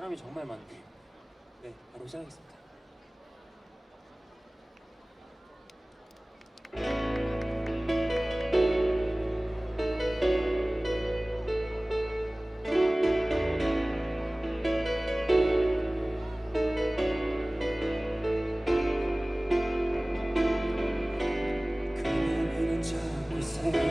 사람이 정말 많네요. 네, 바로 시작하겠습니다.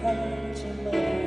생각하지만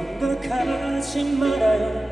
생각하지 말아요.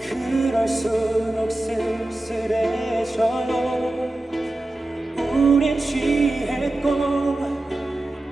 그럴수록 쓸쓸해져요. 우린 취했고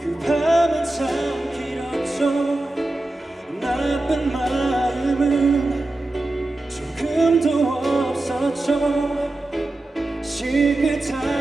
그 밤은 참 길었죠. 나쁜 마음은 조금도 없었죠. 하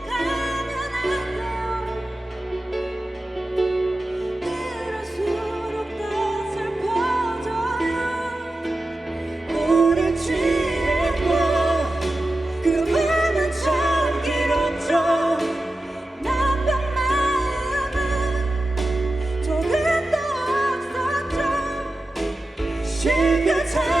조금도 없었죠 시끝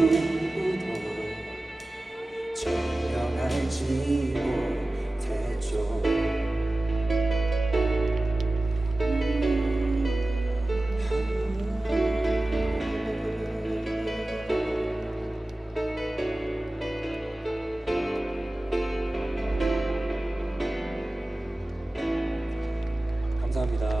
감사합니다.